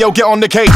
yo, get on the case.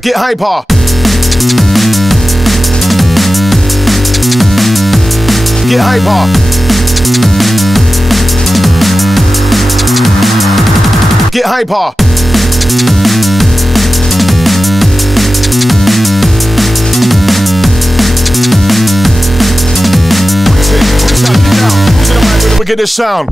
get out, get in the mic with the wickedest sound?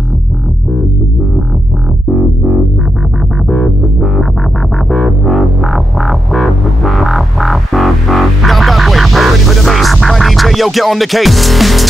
Now boy, are ready for the bass? My DJ, yo, get on the case.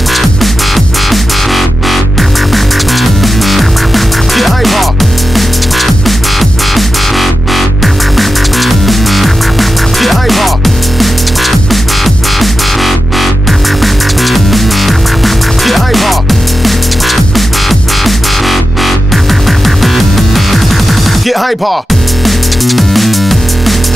Get hyper.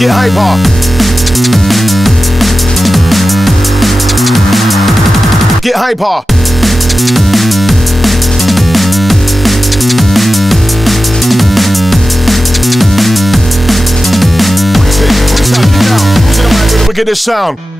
Get hyper. Get hyper. With the wickedest sound?